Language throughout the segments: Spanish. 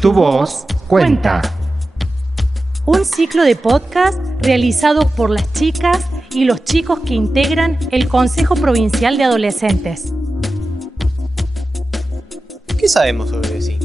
Tu voz cuenta. Un ciclo de podcast realizado por las chicas y los chicos que integran el Consejo Provincial de Adolescentes. ¿Qué sabemos sobre sí?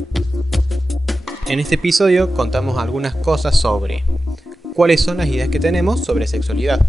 En este episodio contamos algunas cosas sobre cuáles son las ideas que tenemos sobre sexualidad.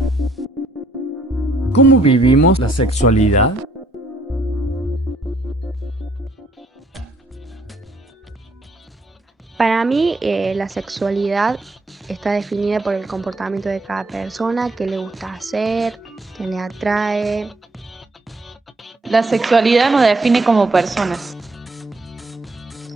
¿Cómo vivimos la sexualidad? Para mí eh, la sexualidad está definida por el comportamiento de cada persona, qué le gusta hacer, qué le atrae. La sexualidad nos define como personas.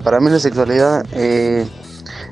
Para mí la sexualidad es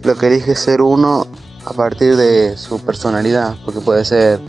lo que elige ser uno a partir de su personalidad, porque puede ser,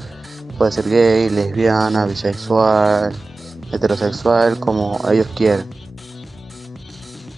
puede ser gay, lesbiana, bisexual, heterosexual, como ellos quieren.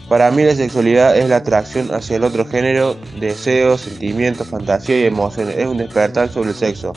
Para mí la sexualidad es la atracción hacia el otro género, deseos, sentimientos, fantasía y emociones. Es un despertar sobre el sexo.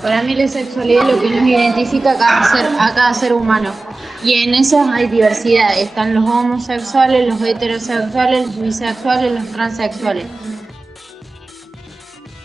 Para mí la sexualidad es lo que nos identifica a cada ser, a cada ser humano. Y en eso hay diversidad. Están los homosexuales, los heterosexuales, los bisexuales, los transexuales.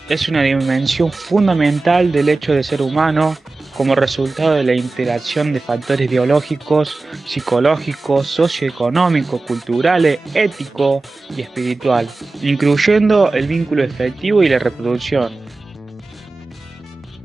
Es una dimensión fundamental del hecho de ser humano como resultado de la interacción de factores biológicos, psicológicos, socioeconómicos, culturales, éticos y espiritual, incluyendo el vínculo efectivo y la reproducción.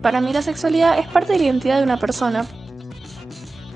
Para mí la sexualidad es parte de la identidad de una persona.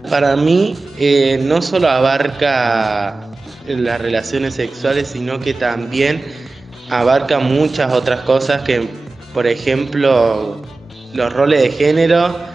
Para mí eh, no solo abarca las relaciones sexuales, sino que también abarca muchas otras cosas que, por ejemplo, los roles de género,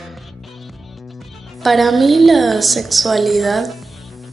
para mí la sexualidad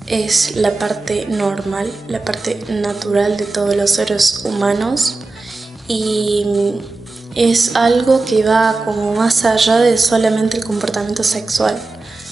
es la parte normal, la parte natural de todos los seres humanos y es algo que va como más allá de solamente el comportamiento sexual,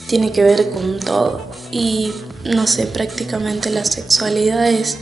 tiene que ver con todo y no sé, prácticamente la sexualidad es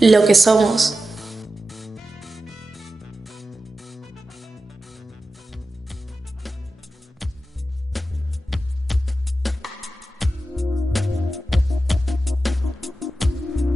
lo que somos,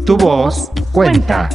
Tu voz cuenta.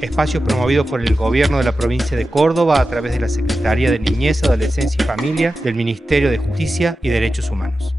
Espacio promovido por el Gobierno de la provincia de Córdoba a través de la Secretaría de Niñez, Adolescencia y Familia del Ministerio de Justicia y Derechos Humanos.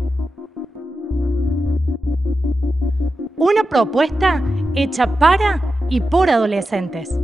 Una propuesta hecha para y por adolescentes.